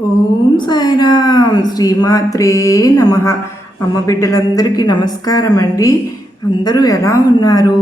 ఓం సాయిరామ్. శ్రీమాత్రే నమ. అమ్మ బిడ్డలందరికీ నమస్కారం అండి అందరూ ఎలా ఉన్నారు?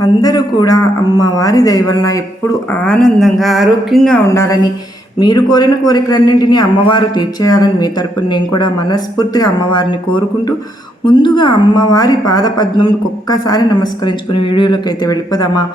అందరూ కూడా అమ్మవారి దయవలన ఎప్పుడు ఆనందంగా ఆరోగ్యంగా ఉండాలని మీరు కోరిన కోరికలన్నింటినీ అమ్మవారు తీర్చేయాలని మీ తరపున నేను కూడా మనస్ఫూర్తిగా అమ్మవారిని కోరుకుంటూ ముందుగా అమ్మవారి పాదపద్మంకి ఒక్కసారి నమస్కరించుకుని వీడియోలోకి అయితే వెళ్ళిపోదామా?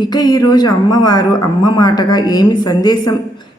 ఇక ఈరోజు అమ్మవారు అమ్మ మాటగా ఏమి సందేశం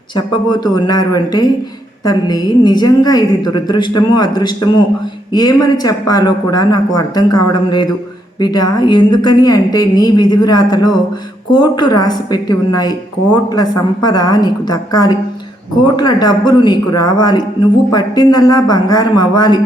చెప్పబోతూ ఉన్నారు అంటే తల్లి నిజంగా ఇది దురదృష్టమో అదృష్టమో ఏమని చెప్పాలో కూడా నాకు అర్థం కావడం లేదు. బిడ్డ ఎందుకని అంటే నీ విధివిరాతలో కోట్లు రాసి పెట్టి ఉన్నాయి. కోట్ల సంపద నీకు దక్కాలి. కోట్ల డబ్బులు నీకు రావాలి. నువ్వు పట్టిందల్లా బంగారం అవ్వాలి.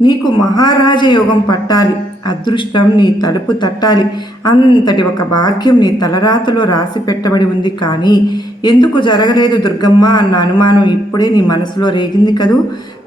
నీకు మహారాజ యోగం పట్టాలి. అదృష్టం నీ తలుపు తట్టాలి. అంతటి ఒక భాగ్యం నీ తలరాతలో రాసి పెట్టబడి ఉంది కానీ ఎందుకు జరగలేదు దుర్గమ్మ అన్న అనుమానం ఇప్పుడే నీ మనసులో రేగింది కదూ?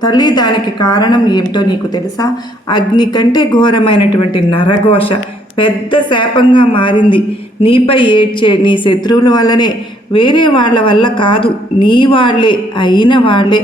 తల్లి దానికి కారణం ఏమిటో నీకు తెలుసా? అగ్ని కంటే ఘోరమైనటువంటి నరఘోష పెద్ద శాపంగా మారింది. నీపై ఏడ్చే నీ శత్రువుల వల్లనే వేరే వాళ్ళ వల్ల కాదు నీ వాళ్ళే అయిన వాళ్ళే.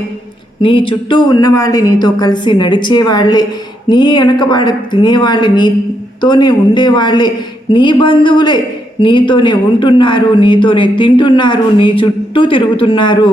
నీ చుట్టూ ఉన్నవాళ్ళే నీతో కలిసి నడిచేవాళ్ళే నీ వెనకబాడ తినేవాళ్ళే నీతోనే ఉండేవాళ్ళే నీ బంధువులే నీతోనే ఉంటున్నారు నీతోనే తింటున్నారు నీ చుట్టూ తిరుగుతున్నారు.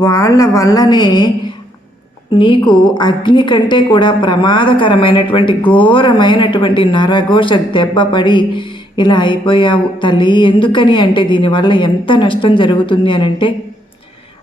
వాళ్ళ వల్లనే నీకు అగ్ని కంటే కూడా ప్రమాదకరమైనటువంటి ఘోరమైనటువంటి నరఘోష దెబ్బపడి ఇలా అయిపోయావు తల్లి. ఎందుకని అంటే దీనివల్ల ఎంత నష్టం జరుగుతుంది అని అంటే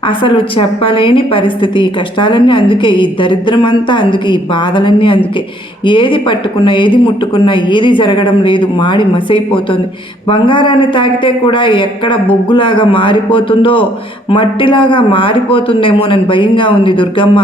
అసలు చెప్పలేని పరిస్థితి. ఈ కష్టాలన్నీ అందుకే ఈ దరిద్రం అంతా అందుకే ఈ బాధలన్నీ అందుకే. ఏది పట్టుకున్నా ఏది ముట్టుకున్నా ఏది జరగడం లేదు. మాడి మసైపోతుంది. బంగారాన్ని తాకితే కూడా ఎక్కడ బొగ్గులాగా మారిపోతుందో మట్టిలాగా మారిపోతుందేమో నన్ను భయంగా ఉంది దుర్గమ్మ.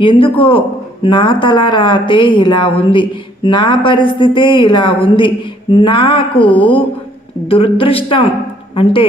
ఎందుకో నా తల రాతే ఇలా ఉంది. నా పరిస్థితే ఇలా ఉంది. నాకు దురదృష్టం అంటే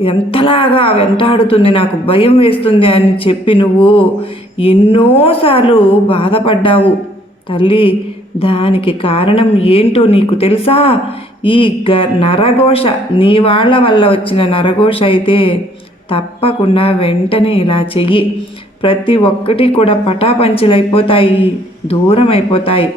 ఎంతలాగా వెంటాడుతుంది నాకు భయం వేస్తుంది అని చెప్పి నువ్వు ఎన్నోసార్లు బాధపడ్డావు. తల్లి దానికి కారణం ఏంటో నీకు తెలుసా? ఈ గ నరఘోష నీ వాళ్ళ వల్ల వచ్చిన నరఘోష అయితే తప్పకుండా వెంటనే ఇలా చెయ్యి. ప్రతి ఒక్కటి కూడా పటాపంచలైపోతాయి దూరం అయిపోతాయి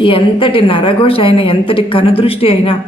ఎంతటి నరఘోష అయినా ఎంతటి కనుదృష్టి అయినా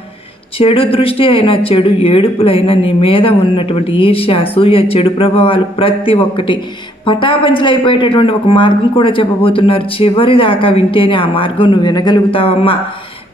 చెడు దృష్టి అయినా చెడు ఏడుపులైనా నీ మీద ఉన్నటువంటి ఈర్ష్య అసూయ చెడు ప్రభావాలు ప్రతి ఒక్కటి పటాపంచలైపోయేటటువంటి ఒక మార్గం కూడా చెప్పబోతున్నారు. చివరి దాకా వింటేనే ఆ మార్గం నువ్వు వినగలుగుతావమ్మా.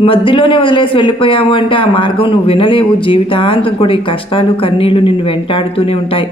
మధ్యలోనే వదిలేసి వెళ్ళిపోయావు అంటే ఆ మార్గం నువ్వు వినలేవు. జీవితాంతం కూడా ఈ కష్టాలు కన్నీళ్ళు నిన్ను వెంటాడుతూనే ఉంటాయి.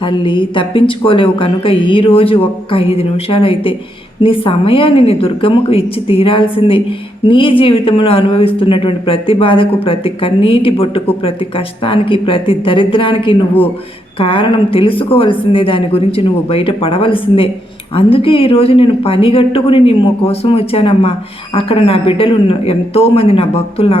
తల్లి తప్పించుకోలేవు కనుక ఈరోజు ఒక్క ఐదు నిమిషాలు అయితే నీ సమయాన్ని నీ దుర్గమ్మకు ఇచ్చి తీరాల్సింది. నీ జీవితంలో అనుభవిస్తున్నటువంటి ప్రతి బాధకు ప్రతి కన్నీటి బొట్టుకు ప్రతి కష్టానికి ప్రతి దరిద్రానికి నువ్వు కారణం తెలుసుకోవలసిందే. దాని గురించి నువ్వు బయట పడవలసిందే అందుకే ఈరోజు నేను పనిగట్టుకుని నీ కోసం వచ్చానమ్మా. అక్కడ నా బిడ్డలు ఎంతోమంది నా భక్తులు నా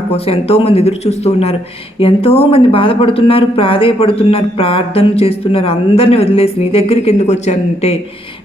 కోసం ఎంతోమంది ఎదురు చూస్తూ ఉన్నారు. ఎంతోమంది బాధపడుతున్నారు ప్రాధేయపడుతున్నారు ప్రార్థన చేస్తున్నారు. అందరినీ వదిలేసి నీ దగ్గరికి ఎందుకు వచ్చానంటే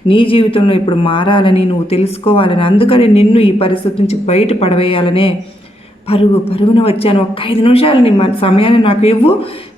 నీ జీవితంలో ఇప్పుడు మారాలని నువ్వు తెలుసుకోవాలని అందుకని నిన్ను ఈ పరిస్థితి నుంచి బయట పడవేయాలనే పరుగు పరుగున వచ్చాను. ఒక్క ఐదు నిమిషాలు నీ సమయాన్ని నాకు ఇవ్వు.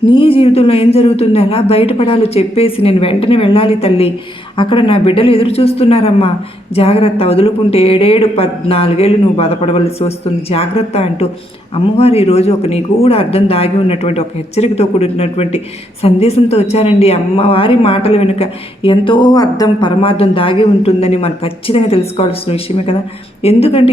నీ జీవితంలో ఏం జరుగుతుందో? ఎలా బయటపడాలో చెప్పేసి నేను వెంటనే వెళ్ళాలి తల్లి. అక్కడ నా బిడ్డలు ఎదురు చూస్తున్నారమ్మా. జాగ్రత్త వదులుకుంటే ఏడేడు పద్నాలుగేళ్ళు నువ్వు బాధపడవలసి వస్తుంది. జాగ్రత్త అంటూ అమ్మవారు ఈరోజు ఒక నిగూఢ అర్థం దాగి ఉన్నటువంటి ఒక హెచ్చరికతో కూడినటువంటి సందేశంతో వచ్చారండి. అమ్మవారి మాటల వెనుక ఎంతో అర్థం పరమార్థం దాగి ఉంటుందని మనం ఖచ్చితంగా తెలుసుకోవాల్సిన విషయమే కదా. ఎందుకంటే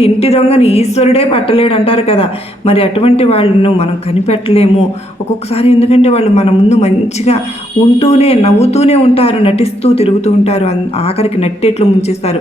ఇంటి దొంగని ఈశ్వరుడే పట్టలేడు అంటారు కదా. మరి అటువంటి వాళ్ళను మనం కనిపెట్టలేము. ఒక్కొక్కసారి ఎందుకంటే వాళ్ళు మన ముందు మంచిగా ఉంటూనే నవ్వుతూనే ఉంటారు నటిస్తూ తిరుగుతూ ఉంటారు. ఆఖరికి నట్టేట్లు ముంచేస్తారు.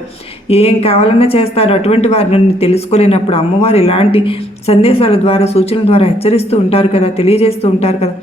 ఏం కావాలన్నా చేస్తారు. అటువంటి వారిని తెలుసుకోలేనప్పుడు అమ్మవారు ఇలాంటి సందేశాల ద్వారా సూచనల ద్వారా హెచ్చరిస్తూ ఉంటారు కదా తెలియజేస్తూ ఉంటారు కదా.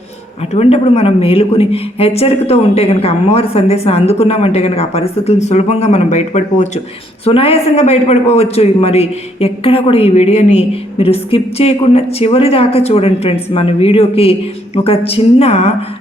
అటువంటిప్పుడు మనం మేలుకుని హెచ్చరికతో ఉంటే కనుక అమ్మవారి సందేశం అందుకున్నామంటే కనుక ఆ పరిస్థితులను సులభంగా మనం బయటపడిపోవచ్చు. సునాయాసంగా బయటపడిపోవచ్చు. మరి ఎక్కడ కూడా ఈ వీడియోని మీరు స్కిప్ చేయకుండా చివరి దాకా చూడండి ఫ్రెండ్స్. మన వీడియోకి ఒక చిన్న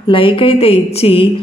లైక్ అయితే ఇచ్చి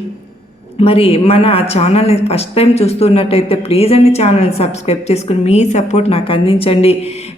మరి మన ఛానల్ని ఫస్ట్ టైం చూస్తున్నట్టయితే ప్లీజ్ అండి ఛానల్ని సబ్స్క్రైబ్ చేసుకుని మీ సపోర్ట్ నాకు అందించండి.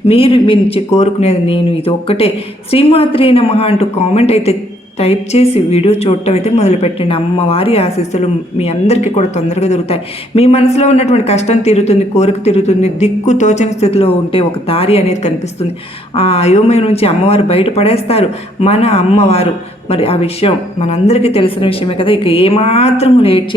మీరు మీ నుంచి కోరుకునేది నేను ఇది ఒక్కటే. శ్రీమాత్రి నమ అంటూ కామెంట్ అయితే టైప్ చేసి వీడియో చూడటం అయితే మొదలుపెట్టండి. అమ్మవారి ఆశీస్సులు మీ అందరికీ కూడా తొందరగా దొరుకుతాయి. మీ మనసులో ఉన్నటువంటి కష్టం తీరుతుంది కోరిక తీరుతుంది దిక్కు తోచని స్థితిలో ఉంటే ఒక దారి అనేది కనిపిస్తుంది. ఆ అయోమయం నుంచి అమ్మవారు బయటపడేస్తారు. మన అమ్మవారు. మరి ఆ విషయం మనందరికీ తెలిసిన విషయమే కదా. ఇక ఏమాత్రం లేట్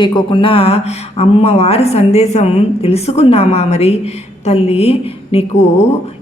చేయకోకుండా అమ్మవారి సందేశం తెలుసుకుందామా మరి? తల్లి నీకు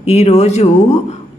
ఈరోజు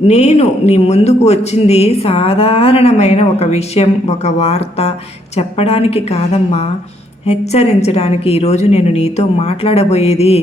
నేను నీ ముందుకు వచ్చింది సాధారణమైన ఒక విషయం ఒక వార్త చెప్పడానికి కాదమ్మా. హెచ్చరించడానికి ఈరోజు నేను నీతో మాట్లాడబోయేది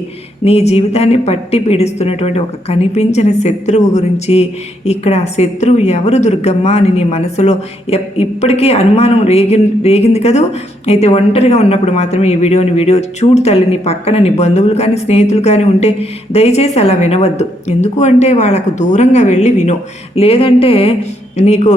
నీ జీవితాన్ని పట్టి పీడిస్తున్నటువంటి ఒక కనిపించని శత్రువు గురించి ఇక్కడ ఆ శత్రువు ఎవరు దుర్గమ్మ అని నీ మనసులో ఎప్- ఇప్పటికీ అనుమానం రేగి రేగింది కదూ? అయితే ఒంటరిగా ఉన్నప్పుడు మాత్రమే ఈ వీడియోని వీడియో చూడు తల్లి నీ పక్కన నీ బంధువులు కానీ స్నేహితులు కానీ ఉంటే దయచేసి అలా వినవద్దు. ఎందుకు అంటే వాళ్ళకు దూరంగా వెళ్ళి విను. లేదంటే నీకు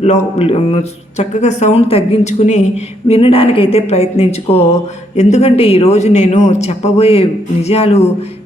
లో చక్కగా సౌండ్ తగ్గించుకుని వినడానికైతే ప్రయత్నించుకో. ఎందుకంటే ఈరోజు నేను చెప్పబోయే నిజాలు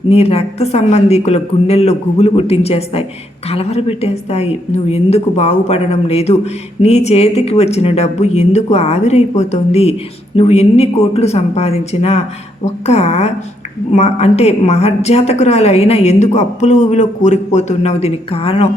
నీ రక్త సంబంధికుల గుండెల్లో గుబులు పుట్టించేస్తాయి కలవరపెట్టేస్తాయి నువ్వు ఎందుకు బాగుపడడం లేదు? నీ చేతికి వచ్చిన డబ్బు ఎందుకు ఆవిరైపోతుంది? నువ్వు ఎన్ని కోట్లు సంపాదించినా ఒక్క మా అంటే మహర్జాతకురాలు అయినా ఎందుకు అప్పుల ఊబిలో కూరుకుపోతున్నావు? దీనికి కారణం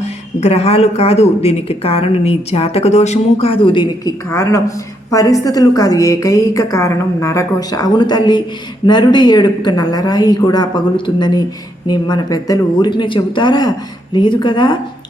గ్రహాలు కాదు దీనికి కారణం నీ జాతక దోషము కాదు దీనికి కారణం పరిస్థితులు కాదు. ఏకైక కారణం నరఘోష అవును తల్లి నరుడి ఏడుపుకి నల్లరాయి కూడా పగులుతుందని నీ మన పెద్దలు ఊరికినే చెబుతారా? లేదు కదా?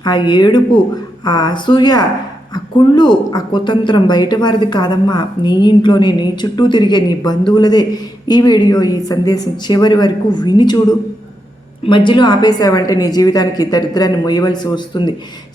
ఆ ఏడుపు ఆ అసూయ ఆ కుళ్ళు ఆ కుతంత్రం బయట వారిది కాదమ్మా. నీ ఇంట్లోనే నీ చుట్టూ తిరిగే నీ బంధువులదే. ఈ వీడియో ఈ సందేశం చివరి వరకు విని చూడు. మధ్యలో ఆపేసావంటే నీ జీవితానికి దరిద్రాన్ని మొయ్యవలసి వస్తుంది.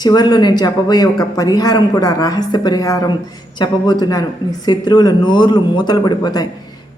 చివరిలో నేను చెప్పబోయే ఒక పరిహారం కూడా రహస్య పరిహారం చెప్పబోతున్నాను. నీ శత్రువుల నోర్లు మూతలు పడిపోతాయి.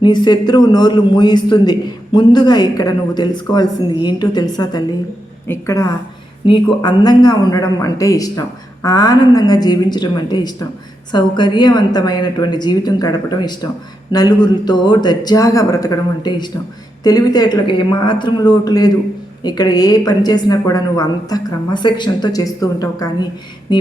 నీ శత్రువు నోర్లు మూయిస్తుంది. ముందుగా ఇక్కడ నువ్వు తెలుసుకోవాల్సింది ఏంటో తెలుసా తల్లి? ఇక్కడ నీకు అందంగా ఉండడం అంటే ఇష్టం. ఆనందంగా జీవించడం అంటే ఇష్టం. సౌకర్యవంతమైనటువంటి జీవితం గడపడం ఇష్టం. నలుగురితో దర్జాగా బ్రతకడం అంటే ఇష్టం. తెలివితేటలకు ఏమాత్రం లోటు లేదు. ఇక్కడ ఏ పని చేసినా కూడా నువ్వు అంత క్రమశిక్షణతో చేస్తూ ఉంటావు. కానీ నీ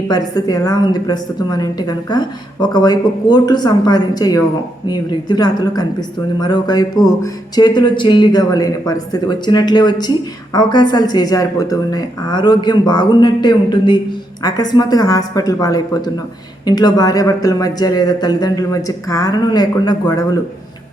పరిస్థితి ఎలా ఉంది ప్రస్తుతం అని అంటే కనుక ఒకవైపు కోట్లు సంపాదించే యోగం నీ వృద్ధిరాతలో కనిపిస్తుంది. మరొకవైపు చేతిలో చిల్లిగవ్వలేని పరిస్థితి వచ్చినట్లే వచ్చి అవకాశాలు చేజారిపోతూ ఉన్నాయి. ఆరోగ్యం బాగున్నట్టే ఉంటుంది. అకస్మాత్తుగా హాస్పిటల్ పాలైపోతున్నావు. ఇంట్లో భార్యాభర్తల మధ్య లేదా తల్లిదండ్రుల మధ్య కారణం లేకుండా గొడవలు.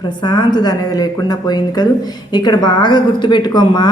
ప్రశాంతత అనేది లేకుండా పోయింది కదూ. ఇక్కడ బాగా గుర్తుపెట్టుకోమ్మా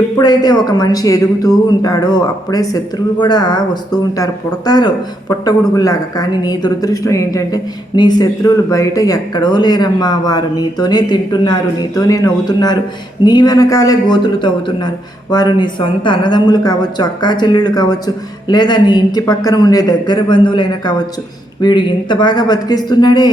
ఎప్పుడైతే ఒక మనిషి ఎదుగుతూ ఉంటాడో అప్పుడే శత్రువులు కూడా వస్తూ ఉంటారు పుడతారు పుట్టగొడుగుల్లాగా కానీ నీ దురదృష్టం ఏంటంటే నీ శత్రువులు బయట ఎక్కడో లేరమ్మా. వారు నీతోనే తింటున్నారు నీతోనే నవ్వుతున్నారు నీ వెనకాలే గోతులు తవ్వుతున్నారు. వారు నీ సొంత అన్నదమ్ములు కావచ్చు అక్కా చెల్లెళ్ళు కావచ్చు లేదా నీ ఇంటి పక్కన ఉండే దగ్గర బంధువులైనా కావచ్చు. వీడు ఇంత బాగా బతికిస్తున్నాడే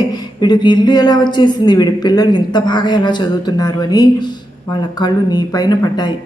వీడికి ఇల్లు ఎలా వచ్చేసింది వీడి పిల్లలు ఇంత బాగా ఎలా చదువుతున్నారు అని వాళ్ళ కళ్ళు నీ పైన పడ్డాయి.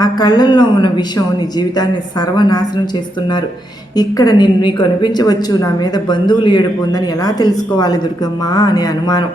ఆ కళ్ళల్లో ఉన్న విషయం నీ జీవితాన్ని సర్వనాశనం చేస్తున్నారు. ఇక్కడ నేను నీకు అనిపించవచ్చు నా మీద బంధువులు ఏడుపు ఉందని ఎలా తెలుసుకోవాలి దుర్గమ్మ అనే అనుమానం.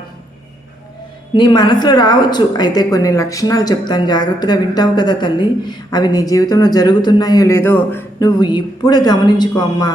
నీ మనసులో రావచ్చు. అయితే కొన్ని లక్షణాలు చెప్తాను. జాగ్రత్తగా వింటావు కదా తల్లి. అవి నీ జీవితంలో జరుగుతున్నాయో లేదో నువ్వు ఇప్పుడే గమనించుకో అమ్మా.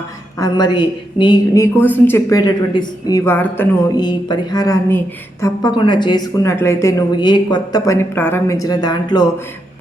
మరి నీ నీ కోసం చెప్పేటటువంటి ఈ వార్తను ఈ పరిహారాన్ని తప్పకుండా చేసుకున్నట్లయితే నువ్వు ఏ కొత్త పని ప్రారంభించిన దాంట్లో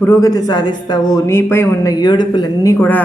పురోగతి సాధిస్తావు నీపై ఉన్న ఏడుపులన్నీ కూడా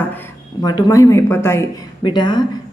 మటుమయమైపోతాయి. బిడ్డ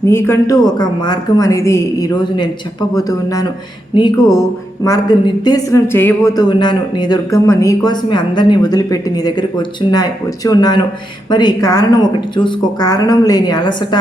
నీకంటూ ఒక మార్గం అనేది ఈరోజు నేను చెప్పబోతూ ఉన్నాను. నీకు మార్గ నిర్దేశనం చేయబోతూ ఉన్నాను. నీ దుర్గమ్మ నీ కోసమే అందరినీ వదిలిపెట్టి నీ దగ్గరికి వచ్చున్నా వచ్చి ఉన్నాను. మరి కారణం ఒకటి చూసుకో. కారణం లేని అలసట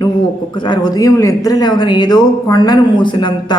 నువ్వు ఒక్కొక్కసారి ఉదయం నిద్ర లేవగానే ఏదో కొండను మూసినంత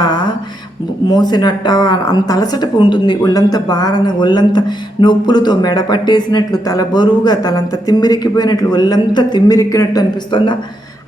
మోసినట్ట అంత అలసట ఉంటుంది. ఒళ్ళంతా భారంగా ఒళ్ళంతా నొప్పులతో మెడ పట్టేసినట్లు తల బరువుగా తలంతా తిమ్మిరిక్కిపోయినట్లు ఒళ్ళంతా తిమ్మిరిక్కినట్టు అనిపిస్తుందా?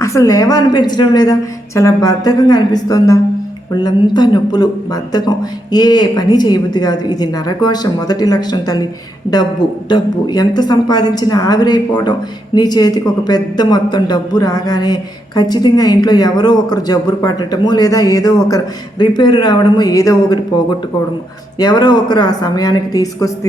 అసలు లేవా అనిపించడం లేదా? చాలా బద్ధకంగా అనిపిస్తోందా? ఒళ్ళంతా నొప్పులు బద్ధకం. ఏ పని చేయబుద్ధి కాదు. ఇది నరఘోషం మొదటి లక్షణం తల్లి. డబ్బు డబ్బు. ఎంత సంపాదించినా ఆవిరైపోవడం. నీ చేతికి ఒక పెద్ద మొత్తం డబ్బు రాగానే ఖచ్చితంగా ఇంట్లో ఎవరో ఒకరు జబ్బులు పడటము లేదా ఏదో ఒకరు రిపేర్ రావడము ఏదో ఒకటి పోగొట్టుకోవడము ఎవరో ఒకరు ఆ సమయానికి తీసుకొచ్చి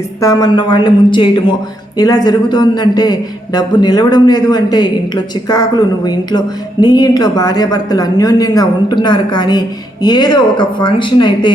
ఇస్తామన్న వాళ్ళని ముంచేయటము. ఇలా జరుగుతోందంటే డబ్బు నిలవడం లేదు అంటే ఇంట్లో చికాకులు నువ్వు ఇంట్లో నీ ఇంట్లో భార్యాభర్తలు అన్యోన్యంగా ఉంటున్నారు కానీ ఏదో ఒక ఫంక్షన్ అయితే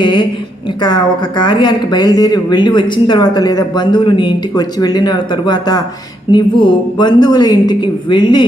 ఇక ఒక కార్యానికి బయలుదేరి వెళ్ళి వచ్చిన తర్వాత లేదా బంధువులు నీ ఇంటికి వచ్చి వెళ్ళిన తర్వాత నువ్వు బంధువుల ఇంటికి వెళ్ళి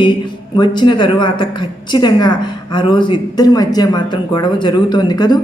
వచ్చిన తరువాత ఖచ్చితంగా ఆ రోజు ఇద్దరి మధ్య మాత్రం గొడవ జరుగుతోంది కదూ?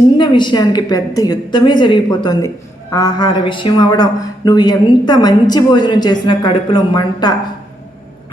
చిన్న విషయానికి పెద్ద యుద్ధమే జరిగిపోతుంది. ఆహార విషయం అవడం నువ్వు ఎంత మంచి భోజనం చేసినా కడుపులో మంట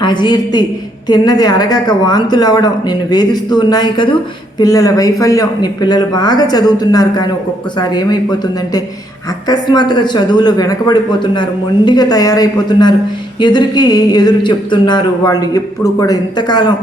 అజీర్తి తిన్నది అరగాక వాంతులు అవడం నేను వేధిస్తూ ఉన్నాయి కదూ? పిల్లల వైఫల్యం నీ పిల్లలు బాగా చదువుతున్నారు కానీ ఒక్కొక్కసారి ఏమైపోతుందంటే అకస్మాత్తుగా చదువులు వెనకబడిపోతున్నారు మొండిగా తయారైపోతున్నారు. ఎదురుకి ఎదురు చెప్తున్నారు వాళ్ళు ఎప్పుడు కూడా ఇంతకాలం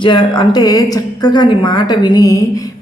జ అంటే చక్కగా నీ మాట విని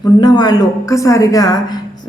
ఉన్నవాళ్ళు ఒక్కసారిగా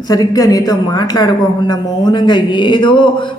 సరిగ్గా నీతో మాట్లాడుకోకుండా మౌనంగా ఏదో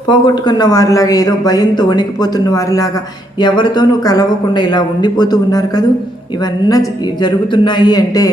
పోగొట్టుకున్న వారిలాగా ఏదో భయంతో వణికిపోతున్న వారిలాగా ఎవరితోనూ కలవకుండా ఇలా ఉండిపోతూ ఉన్నారు కదూ? ఇవన్నీ జరుగుతున్నాయి అంటే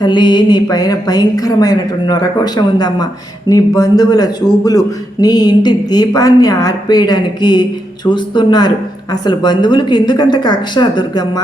తల్లి నీ పైన భయంకరమైనటువంటి నొరకోశం ఉందమ్మా. నీ బంధువుల చూపులు నీ ఇంటి దీపాన్ని ఆర్పేయడానికి చూస్తున్నారు. అసలు బంధువులకు ఎందుకంత కక్ష దుర్గమ్మ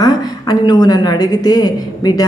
అని నువ్వు నన్ను అడిగితే బిడ్డ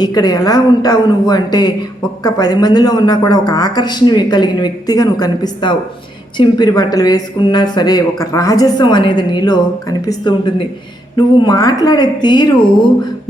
ఇక్కడ ఎలా ఉంటావు నువ్వు? అంటే ఒక్క పది మందిలో ఉన్నా కూడా ఒక ఆకర్షణ కలిగిన వ్యక్తిగా నువ్వు కనిపిస్తావు. చింపిరి బట్టలు వేసుకున్నా సరే ఒక రాజసం అనేది నీలో కనిపిస్తూ ఉంటుంది. నువ్వు మాట్లాడే తీరు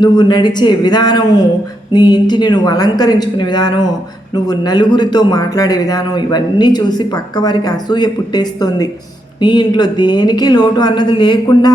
నువ్వు నడిచే విధానము నీ ఇంటిని నువ్వు అలంకరించుకునే విధానం నువ్వు నలుగురితో మాట్లాడే విధానం ఇవన్నీ చూసి పక్కవారికి అసూయ పుట్టేస్తుంది. నీ ఇంట్లో దేనికి లోటు అన్నది లేకుండా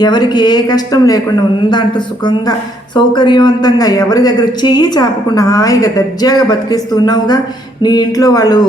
ఎవరికి ఏ కష్టం లేకుండా ఉందంటూ సుఖంగా సౌకర్యవంతంగా ఎవరి దగ్గర చెయ్యి చాపకుండా హాయిగా దర్జాగా బతికిస్తున్నావుగా? నీ ఇంట్లో వాళ్ళు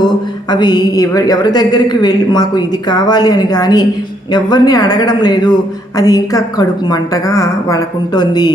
అవి ఎవరి ఎవరి దగ్గరికి వెళ్ళి మాకు ఇది కావాలి అని కానీ ఎవరిని అడగడం లేదు. అది ఇంకా కడుపు మంటగా వాళ్ళకు ఉంటుంది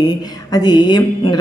అది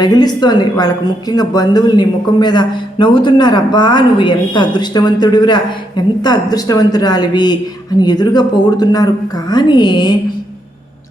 రగిలిస్తోంది. వాళ్ళకు ముఖ్యంగా బంధువులు నీ ముఖం మీద నవ్వుతున్నారు అబ్బా నువ్వు ఎంత అదృష్టవంతుడివిరా ఎంత అదృష్టవంతురాలివి అని ఎదురుగా పొగుడుతున్నారు. కానీ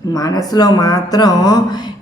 మనసులో మాత్రం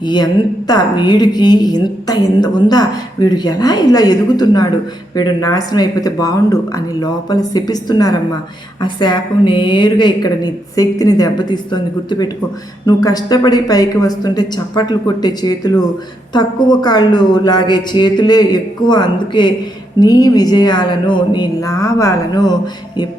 ఎంత వీడికి ఇంత ఎంత ఉందా? వీడు ఎలా ఇలా ఎదుగుతున్నాడు? వీడు నాశనం అయిపోతే బాగుండు అని లోపల శపిస్తున్నారమ్మా. ఆ శాపం నేరుగా ఇక్కడ నీ శక్తిని దెబ్బతీస్తోంది. గుర్తుపెట్టుకో. నువ్వు కష్టపడి పైకి వస్తుంటే చప్పట్లు కొట్టే చేతులు తక్కువ కాళ్ళు లాగే చేతులే ఎక్కువ. అందుకే నీ విజయాలను నీ లాభాలను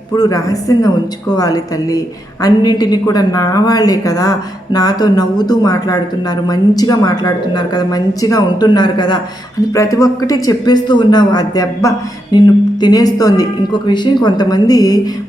ఎప్పుడు రహస్యంగా ఉంచుకోవాలి తల్లి. అన్నింటినీ కూడా నా వాళ్ళే కదా. నాతో నవ్వుతూ మాట్లాడుతున్నారు మంచిగా మాట్లాడుతున్నారు కదా మంచిగా ఉంటున్నారు కదా అని ప్రతి ఒక్కటి చెప్పేస్తూ ఉన్నావు. ఆ దెబ్బ నిన్ను తినేస్తోంది. ఇంకొక విషయం కొంతమంది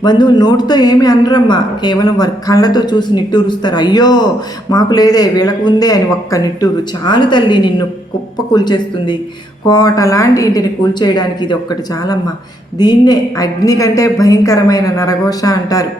బంధువులు నోటితో ఏమి అనరమ్మా. కేవలం వారి కళ్ళతో చూసి నిట్టూరుస్తారు. అయ్యో మాకు లేదే వీళ్ళకు ఉందే అని ఒక్క నిట్టూరు. చాలు తల్లి నిన్ను కుప్ప కూల్చేస్తుంది. కోట లాంటి ఇంటిని కూల్చేయడానికి ఇది ఒక్కటి చాలమ్మా. దీన్నే అగ్ని కంటే భయంకరమైన నరఘోష అంటారు.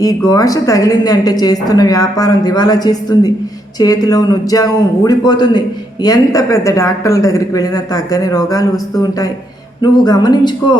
ఈ ఘోష తగిలింది అంటే చేస్తున్న వ్యాపారం దివాలా చేస్తుంది. చేతిలో ఉన్న ఉద్యోగం ఊడిపోతుంది. ఎంత పెద్ద డాక్టర్ల దగ్గరికి వెళ్ళినా తగ్గని రోగాలు వస్తూ ఉంటాయి. నువ్వు గమనించుకో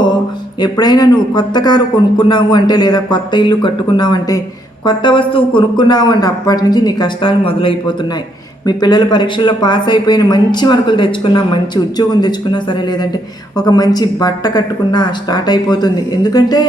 ఎప్పుడైనా నువ్వు కొత్త కారు కొనుక్కున్నావు అంటే లేదా కొత్త ఇల్లు కట్టుకున్నావు అంటే కొత్త వస్తువు కొనుక్కున్నావు అంటే అప్పటి నుంచి నీ కష్టాలు మొదలైపోతున్నాయి. మీ పిల్లల పరీక్షల్లో పాస్ అయిపోయిన మంచి మార్కులు తెచ్చుకున్నా మంచి ఉద్యోగం తెచ్చుకున్నా సరే లేదంటే ఒక మంచి బట్ట కట్టుకున్నా స్టార్ట్ అయిపోతుంది. ఎందుకంటే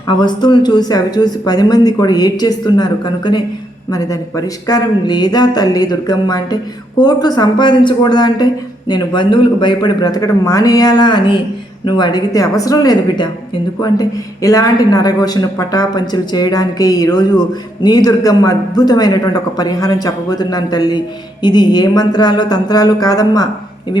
ఆ వస్తువులు చూసి అవి చూసి పది మంది కూడా ఏడ్ చేస్తున్నారు. కనుకనే మరి దానికి పరిష్కారం లేదా తల్లి దుర్గమ్మ అంటే కోట్లు సంపాదించకూడదా అంటే నేను బంధువులకు భయపడి బ్రతకడం మానేయాలా అని నువ్వు అడిగితే అవసరం లేదు బిడ్డ. ఎందుకు అంటే ఇలాంటి నరఘోషను పటాపంచులు చేయడానికే ఈరోజు నీ దుర్గమ్మ అద్భుతమైనటువంటి ఒక పరిహారం చెప్పబోతున్నాను తల్లి. ఇది ఏ మంత్రాలు తంత్రాలు కాదమ్మా. ఇవి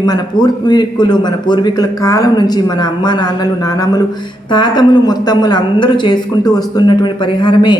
మన పూర్వీకులు మన పూర్వీకుల కాలం నుంచి మన అమ్మ నాన్నలు నానమ్మలు తాతమ్మలు మొత్తములు అందరూ చేసుకుంటూ వస్తున్నటువంటి పరిహారమే.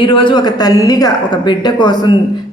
ఈరోజు ఒక తల్లిగా ఒక బిడ్డ కోసం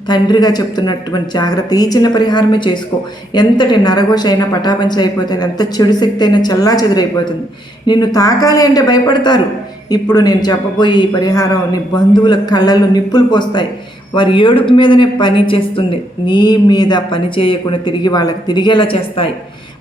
తండ్రిగా చెప్తున్నటువంటి జాగ్రత్త ఈ చిన్న పరిహారమే చేసుకో. ఎంతటి నరఘోష అయినా పటాపంచ అయిపోతుంది ఎంత చెడు శక్తి అయినా చల్లా చెదిరైపోతుంది. నిన్ను తాకాలి అంటే భయపడతారు. ఇప్పుడు నేను చెప్పబోయే ఈ పరిహారం నీ బంధువుల కళ్ళల్లో నిప్పులు పోస్తాయి. వారి ఏడుపు మీదనే పని చేస్తుంది. నీ మీద పని చేయకుండా తిరిగి వాళ్ళకి తిరిగేలా చేస్తాయి.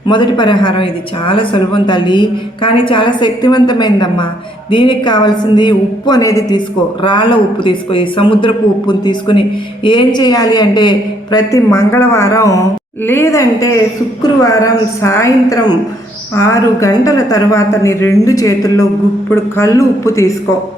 మొదటి పరిహారం ఇది. చాలా సులభం తల్లి. కానీ చాలా శక్తివంతమైందమ్మా. దీనికి కావాల్సింది ఉప్పు అనేది తీసుకో. రాళ్ళ ఉప్పు తీసుకో. ఈ సముద్రపు ఉప్పుని తీసుకుని ఏం చేయాలి అంటే ప్రతి మంగళవారం లేదంటే శుక్రవారం సాయంత్రం ఆరు గంటల తర్వాత నీ రెండు చేతుల్లో గుప్పుడు కళ్ళు ఉప్పు తీసుకో.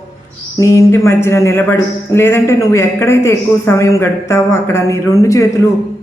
నీ ఇంటి మధ్యన నిలబడు. లేదంటే నువ్వు ఎక్కడైతే ఎక్కువ సమయం గడుపుతావో అక్కడ నీ రెండు చేతులు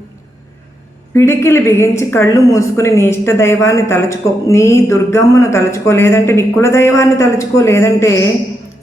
పిడికిలి బిగించి కళ్ళు మూసుకుని నీ ఇష్ట దైవాన్ని తలుచుకో నీ దుర్గమ్మను తలుచుకో లేదంటే నీ కుల దైవాన్ని తలుచుకో లేదంటే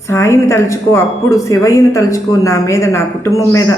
సాయిని తలుచుకో అప్పుడు శివయ్యని తలుచుకో నా మీద నా కుటుంబం మీద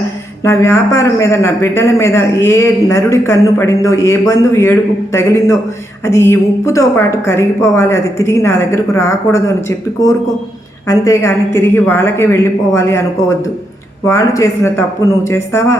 నా వ్యాపారం మీద నా బిడ్డల మీద ఏ నరుడి కన్ను పడిందో ఏ బంధువు ఏడుపు తగిలిందో అది ఈ ఉప్పుతో పాటు కరిగిపోవాలి అది తిరిగి నా దగ్గరకు రాకూడదు అని చెప్పి కోరుకో. అంతేగాని తిరిగి వాళ్ళకే వెళ్ళిపోవాలి అనుకోవద్దు. వాళ్ళు చేసిన తప్పు నువ్వు చేస్తావా?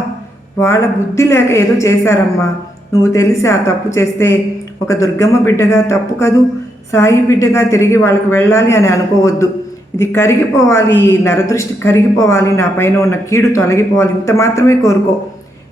వాళ్ళ బుద్ధి లేక ఏదో చేశారమ్మా. నువ్వు తెలిసి ఆ తప్పు చేస్తే ఒక దుర్గమ్మ బిడ్డగా తప్పు కదూ సాయి బిడ్డగా తిరిగి వాళ్ళకి వెళ్ళాలి అని అనుకోవద్దు. ఇది కరిగిపోవాలి ఈ నరదృష్టి కరిగిపోవాలి నా పైన ఉన్న కీడు తొలగిపోవాలి ఇంత మాత్రమే కోరుకో.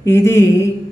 ఇది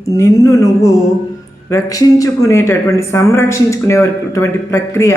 నిన్ను నువ్వు రక్షించుకునేటటువంటి సంరక్షించుకునేటువంటి ప్రక్రియ.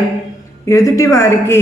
ఎదుటి వారికి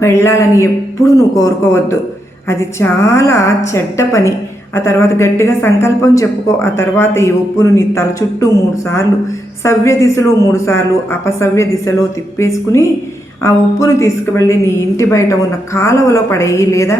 వెళ్ళాలని ఎప్పుడు నువ్వు కోరుకోవద్దు. అది చాలా చెడ్డ పని. ఆ తర్వాత గట్టిగా సంకల్పం చెప్పుకో. ఆ తర్వాత ఈ ఉప్పును నీ తల చుట్టూ మూడుసార్లు సవ్య దిశలో మూడుసార్లు అపసవ్య దిశలో తిప్పేసుకుని ఆ ఉప్పును తీసుకువెళ్ళి నీ ఇంటి బయట ఉన్న కాలువలో పడేయి లేదా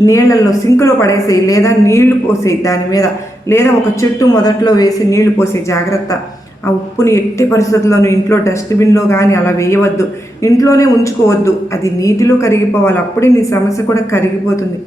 నీళ్ళల్లో సింకులో పడేసేయి లేదా నీళ్ళు పోసేయి దాని మీద లేదా ఒక చెట్టు మొదట్లో వేసి నీళ్ళు పోసే జాగ్రత్త. ఆ ఉప్పుని ఎట్టి పరిస్థితుల్లోనూ ఇంట్లో డస్ట్బిన్లో కానీ అలా వేయవద్దు. ఇంట్లోనే ఉంచుకోవద్దు. అది నీటిలో కరిగిపోవాలి. అప్పుడే నీ సమస్య కూడా కరిగిపోతుంది.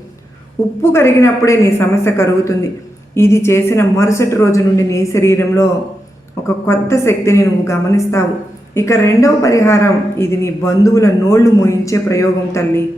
ఉప్పు కరిగినప్పుడే నీ సమస్య కరుగుతుంది. ఇది చేసిన మరుసటి రోజు నుండి నీ శరీరంలో ఒక కొత్త శక్తిని నువ్వు గమనిస్తావు. ఇక రెండవ పరిహారం ఇది నీ బంధువుల నోళ్ళు మోయించే ప్రయోగం తల్లి.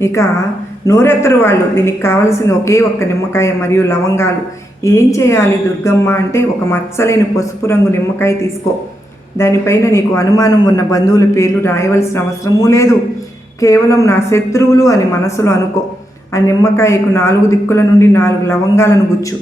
ఇక నోరెత్తరు వాళ్ళు దీనికి కావలసిన ఒకే ఒక్క నిమ్మకాయ మరియు లవంగాలు. ఏం చేయాలి దుర్గమ్మ అంటే ఒక మచ్చలేని పసుపు రంగు నిమ్మకాయ తీసుకో. దానిపైన నీకు అనుమానం ఉన్న బంధువుల పేర్లు రాయవలసిన అవసరమూ లేదు. కేవలం నా శత్రువులు అని మనసులో అనుకో. ఆ నిమ్మకాయకు నాలుగు దిక్కుల నుండి నాలుగు లవంగాలను గుచ్చు.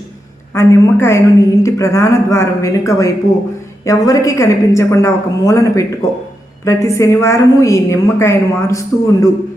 ఆ నిమ్మకాయను నీ ఇంటి ప్రధాన ద్వారం వెనుక వైపు ఎవ్వరికీ కనిపించకుండా ఒక మూలన పెట్టుకో. ప్రతి శనివారము ఈ నిమ్మకాయను మారుస్తూ ఉండు.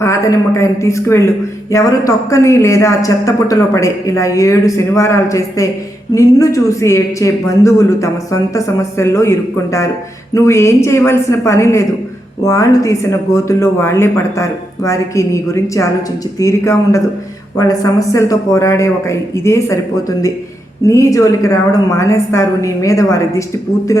పాత నిమ్మకాయను తీసుకువెళ్ళు. ఎవరు తొక్కని లేదా చెత్త పుట్టలో పడే ఇలా ఏడు శనివారాలు చేస్తే నిన్ను చూసి ఏడ్చే బంధువులు తమ సొంత సమస్యల్లో ఇరుక్కుంటారు. నువ్వు ఏం చేయవలసిన పని లేదు. వాళ్ళు తీసిన గోతుల్లో వాళ్ళే పడతారు. వారికి నీ గురించి ఆలోచించి తీరిక ఉండదు. వాళ్ళ సమస్యలతో పోరాడే ఒక ఇదే సరిపోతుంది. నీ జోలికి రావడం మానేస్తారు. నీ మీద వారి దిష్టి పూర్తిగా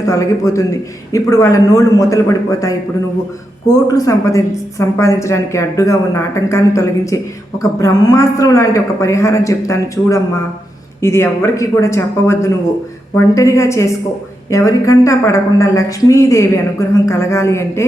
తొలగిపోతుంది. ఇప్పుడు వాళ్ళ నోళ్ళు మూతలు పడిపోతాయి. ఇప్పుడు నువ్వు కోట్లు సంపాది సంపాదించడానికి అడ్డుగా ఉన్న ఆటంకాన్ని తొలగించే ఒక బ్రహ్మాస్త్రం లాంటి ఒక పరిహారం చెప్తాను చూడమ్మా. ఇది ఎవరికి కూడా చెప్పవద్దు నువ్వు. ఒంటరిగా చేసుకో. ఎవరికంటా పడకుండా లక్ష్మీదేవి అనుగ్రహం కలగాలి అంటే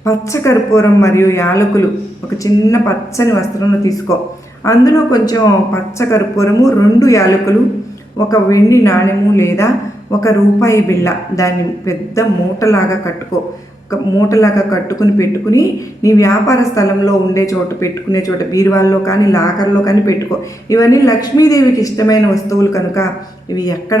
పచ్చకర్పూరం మరియు యాలకులు. ఒక చిన్న పచ్చని వస్త్రంలో తీసుకో. అందులో కొంచెం పచ్చకర్పూరము రెండు యాలకులు ఒక వెండి నాణెము లేదా ఒక రూపాయి బిళ్ళ. దాన్ని పెద్ద మూటలాగా కట్టుకో. ఒక మూటలాగా కట్టుకుని పెట్టుకుని నీ వ్యాపార స్థలంలో ఉండే చోట పెట్టుకునే చోట బీరువాల్లో కానీ లాకర్లో కానీ పెట్టుకో. ఇవన్నీ లక్ష్మీదేవికి ఇష్టమైన వస్తువులు కనుక ఇవి ఎక్కడ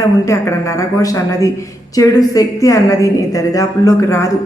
ఉంటే అక్కడ నరఘోష అన్నది చెడు శక్తి అన్నది నీ దరిదాపుల్లోకి రాదు.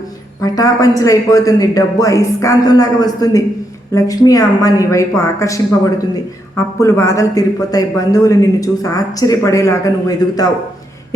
పటాపంచలైపోతుంది. డబ్బు అయస్కాంతంలాగా వస్తుంది. లక్ష్మీ అమ్మ నీ వైపు ఆకర్షింపబడుతుంది. అప్పులు బాధలు తీరిపోతాయి. బంధువులు నిన్ను చూసి ఆశ్చర్యపడేలాగా నువ్వు ఎదుగుతావు.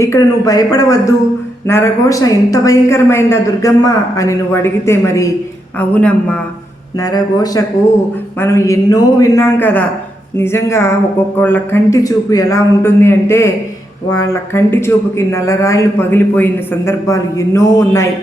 ఇక్కడ నువ్వు భయపడవద్దు. నరఘోష ఇంత భయంకరమైందా దుర్గమ్మ? అని నువ్వు అడిగితే మరి అవునమ్మా నరఘోషకు మనం ఎన్నో విన్నాం కదా. నిజంగా ఒక్కొక్కళ్ళ కంటి చూపు ఎలా ఉంటుంది అంటే వాళ్ళ కంటి చూపుకి నల్లరాయిలు పగిలిపోయిన సందర్భాలు ఎన్నో ఉన్నాయి.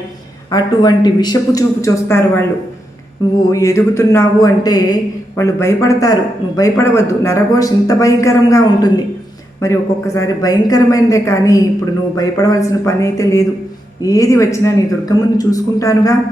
అటువంటి విషపు చూపు చూస్తారు వాళ్ళు. నువ్వు ఎదుగుతున్నావు అంటే వాళ్ళు భయపడతారు. నువ్వు భయపడవద్దు. నరఘోష ఇంత భయంకరంగా ఉంటుంది. మరి ఒక్కొక్కసారి భయంకరమైనదే కానీ ఇప్పుడు నువ్వు భయపడవలసిన పని అయితే లేదు. ఏది వచ్చినా నీ దుర్గమ్మను చూసుకుంటానుగా.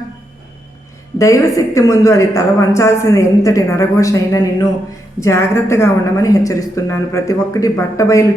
దైవశక్తి ముందు అది తల వంచాల్సిన ఎంతటి నరఘోష అయినా నిన్ను జాగ్రత్తగా ఉండమని హెచ్చరిస్తున్నాను. ప్రతి ఒక్కటి బట్ట బయలు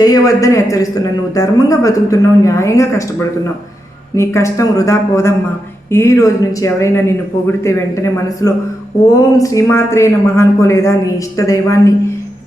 చేయవద్దని హెచ్చరిస్తున్నాను. నువ్వు ధర్మంగా బతుకుతున్నావు న్యాయంగా కష్టపడుతున్నావు. నీ కష్టం వృధా పోదమ్మా. ఈ రోజు నుంచి ఎవరైనా నిన్ను పొగిడితే వెంటనే మనసులో ఓం శ్రీమాత్రే నమః అనుకోలేదా నీ ఇష్ట దైవాన్ని?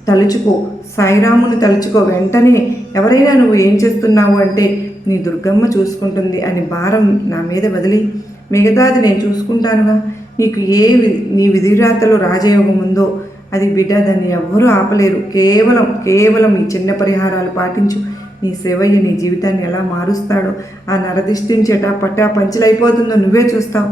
తలుచుకో సాయిరాముని తలుచుకో వెంటనే. ఎవరైనా నువ్వు ఏం చేస్తున్నావు అంటే నీ దుర్గమ్మ చూసుకుంటుంది అని భారం నా మీద వదిలి. మిగతాది నేను చూసుకుంటానుగా. నీకు ఏ నీ విధిరాతలో రాజయోగం ఉందో అది బిడ్డ దాన్ని ఎవ్వరూ ఆపలేరు. కేవలం కేవలం ఈ చిన్న పరిహారాలు పాటించు. నీ శివయ్య నీ జీవితాన్ని ఎలా మారుస్తాడో ఆ నరదిష్టించేట పట్టా పంచలైపోతుందో నువ్వే చూస్తావు.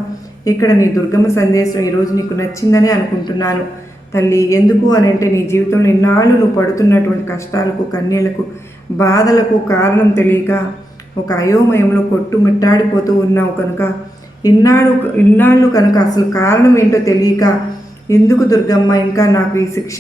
ఇక్కడ నీ దుర్గమ్మ సందేశం ఈరోజు నీకు నచ్చిందనే అనుకుంటున్నాను. తల్లి ఎందుకు అని అంటే నీ జీవితంలో ఇన్నాళ్ళు నువ్వు పడుతున్నటువంటి కష్టాలకు కన్నీళ్ళకు బాధలకు కారణం తెలియక ఒక అయోమయంలో కొట్టుమిట్టాడిపోతూ ఉన్నావు కనుక ఇన్నాళ్ళు ఇన్నాళ్ళు కనుక అసలు కారణం ఏంటో తెలియక ఎందుకు దుర్గమ్మ? ఇంకా నాకు ఈ శిక్ష.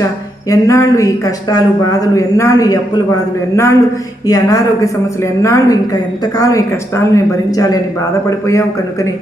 ఎన్నాళ్ళు ఈ కష్టాలు బాధలు ఎన్నాళ్ళు ఈ అప్పుల బాధలు ఎన్నాళ్ళు ఈ అనారోగ్య సమస్యలు ఎన్నాళ్ళు ఇంకా ఎంతకాలం ఈ కష్టాలు నేను భరించాలి అని బాధపడిపోయావు కనుకనే?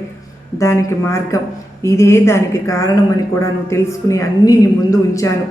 దానికి మార్గం. ఇదే దానికి కారణం అని కూడా నువ్వు తెలుసుకుని అన్నీ నీ ముందు ఉంచాను.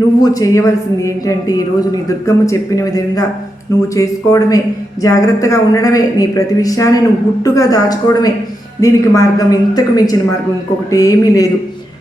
నువ్వు చేయవలసింది ఏంటంటే ఈరోజు నీ దుర్గమ్మ చెప్పిన విధంగా నువ్వు చేసుకోవడమే. జాగ్రత్తగా ఉండడమే. నీ ప్రతి విషయాన్ని నువ్వు గుట్టుగా దాచుకోవడమే. దీనికి మార్గం ఇంతకు మించిన మార్గం ఇంకొకటి ఏమీ లేదు.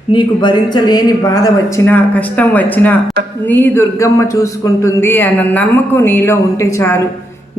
నీకు భరించలేని బాధ వచ్చినా కష్టం వచ్చినా నీ దుర్గమ్మ చూసుకుంటుంది అన్న నమ్మకం నీలో ఉంటే చాలు.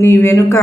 నీ వెనుక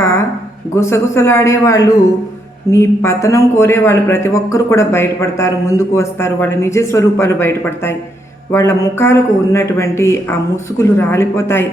గుసగుసలాడే వాళ్ళు నీ పతనం కోరే వాళ్ళు ప్రతి ఒక్కరు కూడా బయటపడతారు ముందుకు వస్తారు. వాళ్ళ నిజ స్వరూపాలు బయటపడతాయి. వాళ్ళ ముఖాలకు ఉన్నటువంటి ఆ ముసుగులు రాలిపోతాయి.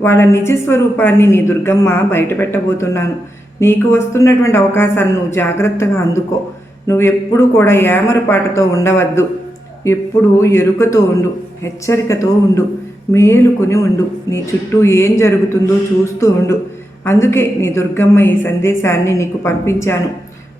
వాళ్ళ నిజ స్వరూపాన్ని నీ దుర్గమ్మ బయట పెట్టబోతున్నాను నీకు వస్తున్నటువంటి అవకాశాలను జాగ్రత్తగా అందుకో. నువ్వు ఎప్పుడు కూడా ఏమరపాటుతో ఉండవద్దు. ఎప్పుడు ఎరుకతో ఉండు హెచ్చరికతో ఉండు మేలుకొని ఉండు. నీ చుట్టూ ఏం జరుగుతుందో చూస్తూ ఉండు. అందుకే నీ దుర్గమ్మ ఈ సందేశాన్ని నీకు పంపించాను.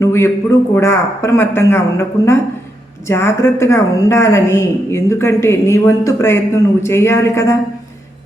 నువ్వు ఎప్పుడూ కూడా అప్రమత్తంగా ఉండకుండా జాగ్రత్తగా ఉండాలని. ఎందుకంటే నీ వంతు ప్రయత్నం నువ్వు చేయాలి కదా.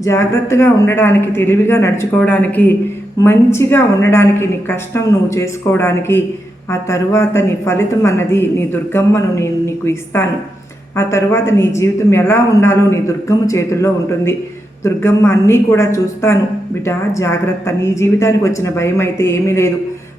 జాగ్రత్తగా ఉండడానికి తెలివిగా నడుచుకోవడానికి మంచిగా ఉండడానికి నీ కష్టం నువ్వు చేసుకోవడానికి ఆ తరువాత నీ ఫలితం అన్నది నీ దుర్గమ్మను నేను నీకు ఇస్తాను. ఆ తరువాత నీ జీవితం ఎలా ఉండాలో నీ దుర్గమ్మ చేతుల్లో ఉంటుంది. దుర్గమ్మ అన్నీ కూడా చూస్తాను. బిడ్డ జాగ్రత్త. నీ జీవితానికి వచ్చిన భయం అయితే ఏమీ లేదు.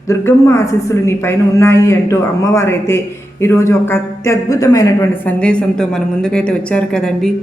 దుర్గమ్మ ఆశీస్సులు నీ పైన ఉన్నాయి అంటూ అమ్మవారైతే ఈరోజు ఒక అత్యద్భుతమైనటువంటి సందేశంతో మన ముందుకైతే వచ్చారు కదండి.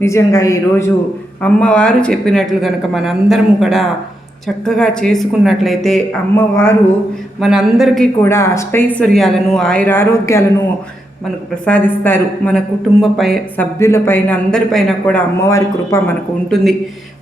నిజంగా ఈరోజు అమ్మవారు చెప్పినట్లు కనుక మనందరము కూడా చక్కగా చేసుకున్నట్లయితే అమ్మవారు మనందరికీ కూడా అష్టైశ్వర్యాలను ఆయురారోగ్యాలను మనకు ప్రసాదిస్తారు. మన కుటుంబ పై సభ్యులపైన అందరిపైన కూడా అమ్మవారి కృప మనకు ఉంటుంది.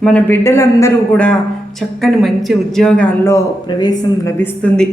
మన బిడ్డలందరూ కూడా చక్కని మంచి ఉద్యోగాల్లో ప్రవేశం లభిస్తుంది.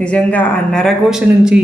నిజంగా ఆ నరఘోష నుంచి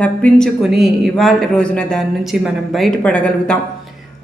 తప్పించుకుని ఇవాళ రోజున దాని నుంచి మనం బయటపడగలుగుతాం.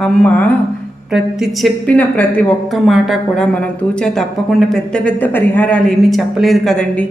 అమ్మ ప్రతి చెప్పిన ప్రతి ఒక్క మాట కూడా మనం తూచా తప్పకుండా పెద్ద పెద్ద పరిహారాలు ఏమీ చెప్పలేదు కదండి.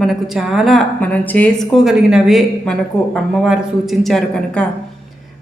మనకు చాలా మనం చేసుకోగలిగినవే మనకు అమ్మవారు సూచించారు కనుక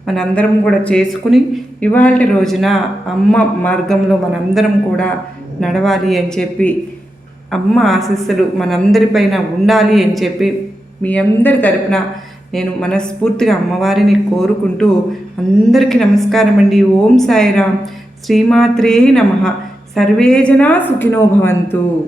మనందరం కూడా చేసుకుని ఇవాళ రోజున అమ్మ మార్గంలో మనందరం కూడా నడవాలి అని చెప్పి అమ్మ ఆశస్సులు మనందరిపైన ఉండాలి అని చెప్పి మీ అందరి తరపున నేను మనస్ఫూర్తిగా అమ్మవారిని కోరుకుంటూ అందరికీ నమస్కారం అండి. ఓం సాయిరామ్. శ్రీమాత్రే నమ. సర్వేజనా సుఖినో భవంతు.